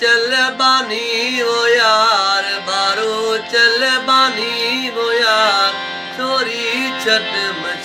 चल बानी वो यार, बारो चल बानी वो यार। छोरी छॾ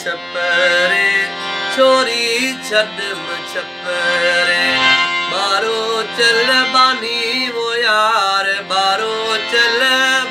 छपरे छोरी छॾ छपरे। बारो चल बानी वो यार, बारो चल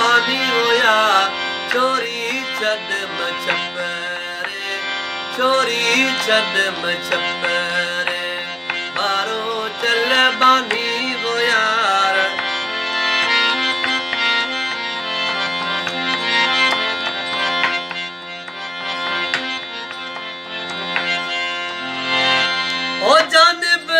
बानी वो यार। छोरी छॾ छपरे छोरी छॾ छपरे।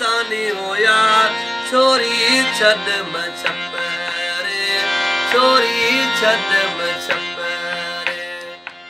यार छोरी छद छपरे छोरी छद छपरे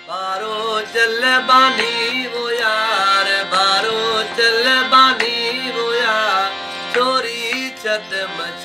बारो चल बानी वो यार बारो चल बानी वो यार छोरी छद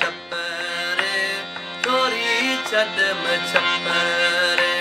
छपरे छोरी छद छपरे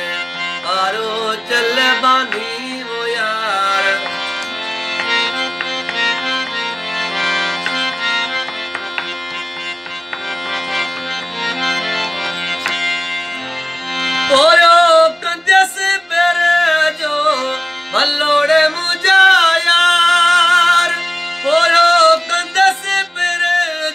बारो चल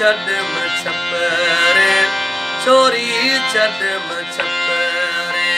ڇڏ ڇپري ڇوري ڇڏ ڇپري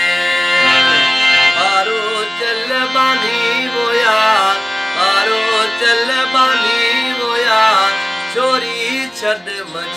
بارو چل باني وو يار بارو چل باني وو يار ڇوري ڇڏ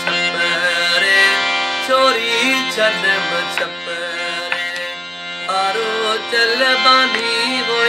ڇپري ڇوري ڇڏ ڇپري بارو چل باني وو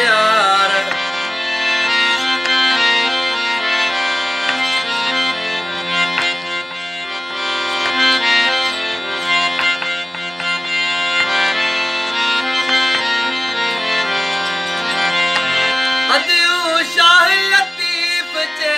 لطيف چي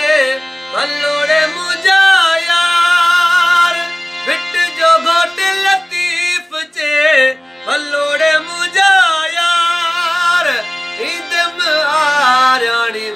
ڀلوڙي مجها يار. بٽ جو گهوٽ لطيف چي ڀلوڙي مجها يار. ادم آراڻي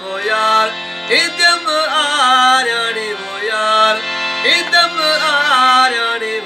ادم آراڻي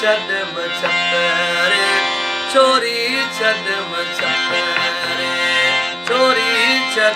ڇڏ ڇپري ڇوري ڇڏ ڇپري छोरी छॾ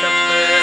छपरे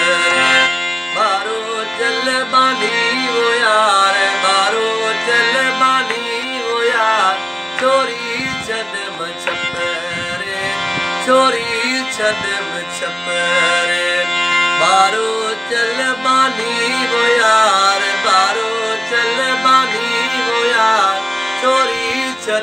बारो चल बानी वो यार बारो चल बानी वो यार। छोरी छॾ छपरे छोरी छॾ छपरे। बारो चल बानी वो यार बारो चल बानी वो यार। छोरी छॾ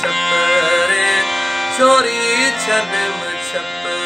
छपरे ڇوري ڇڏ ڇپري